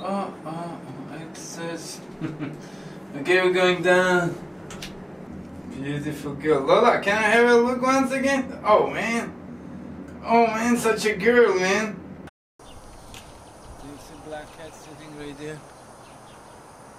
Oh, oh, access. okay, we're going down. Beautiful girl. Lola, can I have a look once again? Oh, man. Oh, man, such a girl, man. Do you see black cat sitting right there?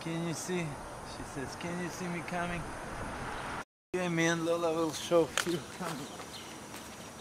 Can you see? She says, can you see me coming? Okay, man, Lola will show you. Come,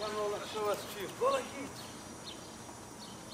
Lola, show us you. Lola, here.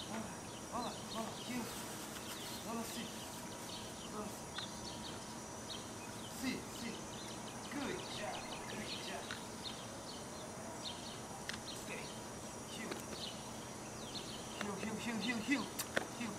Lola, Lola, Lola, here. Lola, see. Lola, see. See, see. Good job, great job. Stay. Heel. Heel, heel, heel.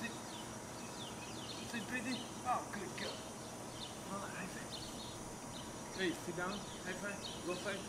Sit. Sit, pretty. Oh, good girl. Lola, high five. Hey, sit down. High five. Low five.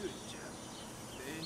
Good job. Stay.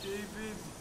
Stay, baby.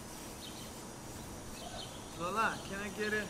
Lola, can I get a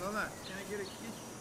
Lola, can I get a kiss?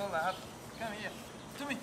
Lola. Come here, to me.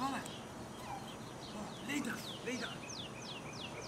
Lola, Lola, lay down, lay down.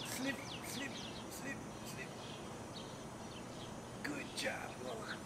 Sleep, sleep, sleep, sleep. Good job, Lola.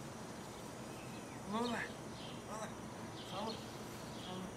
Lola. Lola. Follow. Follow.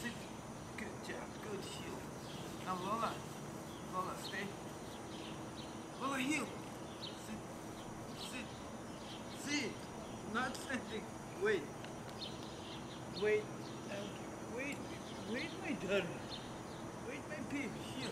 Sit. Good job. Good heel. Now Lola. Lola, stay. Lola, heel. Sit. Sit. Sit. Not standing. Wait. Wait. Wait. Wait, my darling. Wait, my baby. here.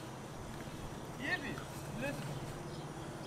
Yeah. Let's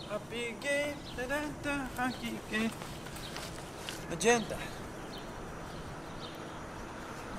Happy game, da da da, happy again. Magenta.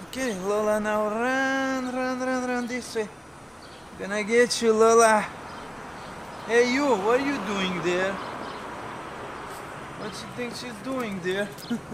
Okay, Lola, now run, run, run, run this way. Gonna get you, Lola. Hey, you, what are you doing there? What you think she's doing there?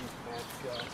You bad girl.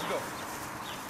Let's go.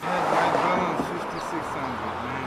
Had my balance 5600, man.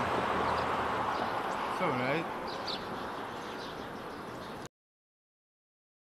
It's alright.